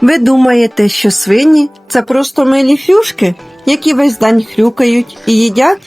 Ви думаєте, що свині це просто милі фюшки, які весь день хрюкають і їдять?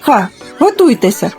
Ха, готуйтеся.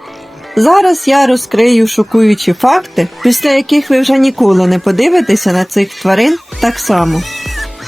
Зараз я розкрию шокуючі факти, після яких ви вже ніколи не подивитеся на цих тварин так само.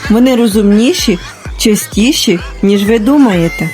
Вони розумніші, чистіші, ніж ви думаєте,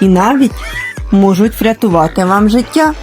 і навіть можуть врятувати вам життя.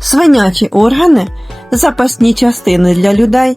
Свинячі органи запасні частини для людей.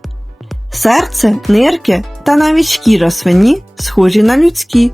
Серце, нирки та навіть шкіра свині схожі на людські.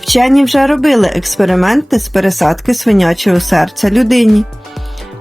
Вчені вже робили експерименти з пересадки свинячого серця людині.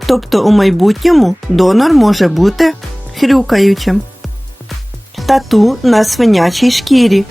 Тобто у майбутньому донор може бути хрюкаючим. Тату на свинячій шкірі.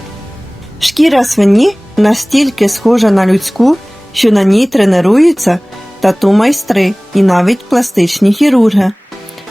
Шкіра свині настільки схожа на людську, що на ній тренуються тату майстри і навіть пластичні хірурги.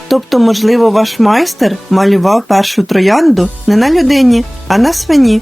Тобто, можливо, ваш майстер малював першу троянду не на людині, а на свині.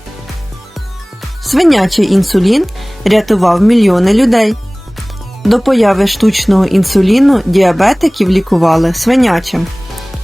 Свинячий інсулін рятував мільйони людей. До появи штучного інсуліну діабетиків лікували свинячим.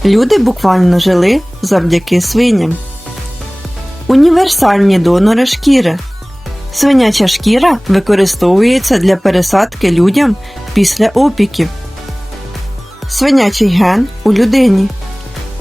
Люди буквально жили завдяки свиням. Універсальні донори шкіри. Свиняча шкіра використовується для пересадки людям після опіків. Свинячий ген у людині.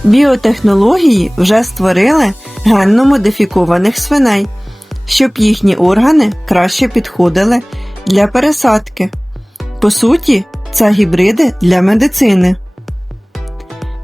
Біотехнології вже створили генно модифікованих свиней, щоб їхні органи краще підходили для пересадки. По суті, це гібриди для медицини.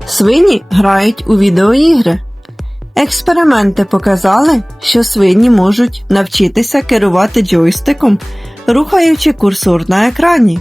Свині грають у відеоігри. Експерименти показали, що свині можуть навчитися керувати джойстиком, рухаючи курсор на екрані.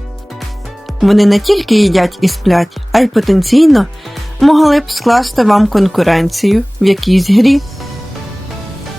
Вони не тільки їдять і сплять, а й потенційно могли б скласти вам конкуренцію в якійсь грі.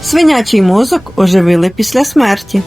Свинячий мозок оживили після смерті.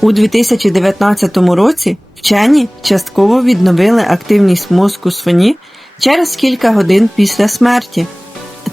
У 2019 році вчені частково відновили активність мозку свині через кілька годин після смерті.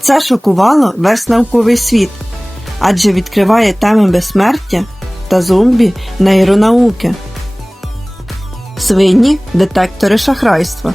Це шокувало весь науковий світ, адже відкриває теми безсмертя та зомбі нейронауки. Свині детектори шахрайства.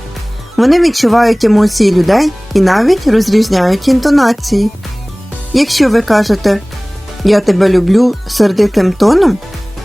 Вони відчувають емоції людей і навіть розрізняють інтонації. Якщо ви кажете Я тебе люблю сердитим тоном,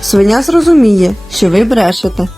свиня зрозуміє, що ви брешете.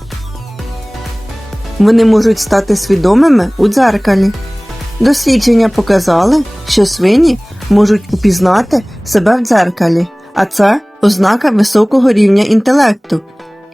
Вони можуть стати свідомими у дзеркалі. Дослідження показали, що свині можуть упізнати себе в дзеркалі, а це ознака високого рівня інтелекту,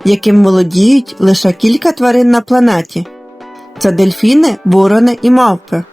яким володіють лише кілька тварин на планеті. Це дельфіни, ворони і мавпи.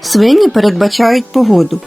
Свині передбачають погоду.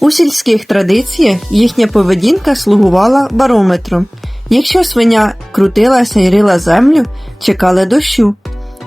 У сільських традиціях їхня поведінка слугувала барометром. Якщо свиня крутилася і рила землю, чекали дощу.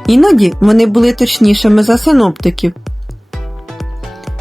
Іноді вони були точнішими за синоптиків.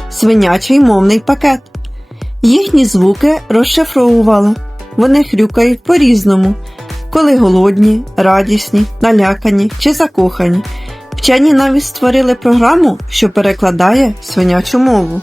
Свинячий мовний пакет. Їхні звуки розшифровували. Вони хрюкають по-різному, коли голодні, радісні, налякані чи закохані. Вчені навіть створили програму, що перекладає свинячу мову.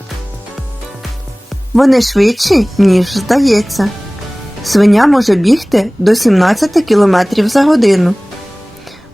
Вони швидші, ніж здається. Свиня може бігти до 17 км за годину.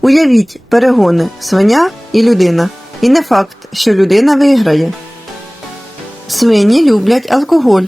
Уявіть перегони свиня і людина. І не факт, що людина виграє. Свині люблять алкоголь.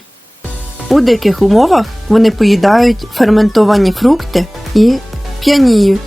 У диких умовах вони поїдають ферментовані фрукти і п'яніють.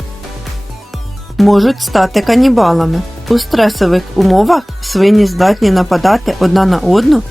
Можуть стати канібалами. У стресових умовах свині здатні нападати одна на одну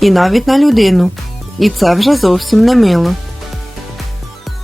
і навіть на людину. І це вже зовсім не мило.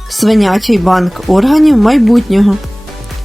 Свинячий банк органів майбутнього.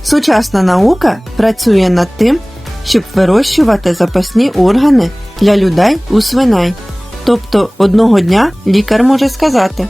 Сучасна наука працює над тим, щоб вирощувати запасні органи для людей у свиней. Тобто одного дня лікар може сказати: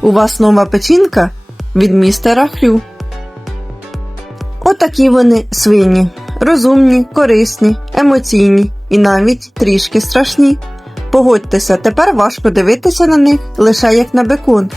У вас нова печінка від містера Хрю. Отакі вони свині. Розумні, корисні, емоційні і навіть трішки страшні. Погодьтеся, тепер важко дивитися на них лише як на бекон.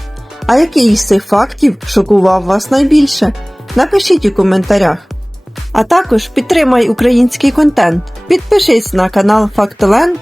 А який із цих фактів шокував вас найбільше? Напишіть у коментарях. А також підтримай український контент. Підпишись на канал Фактолен,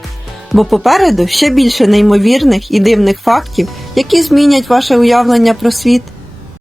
бо попереду ще більше неймовірних і дивних фактів, які змінять ваше уявлення про світ.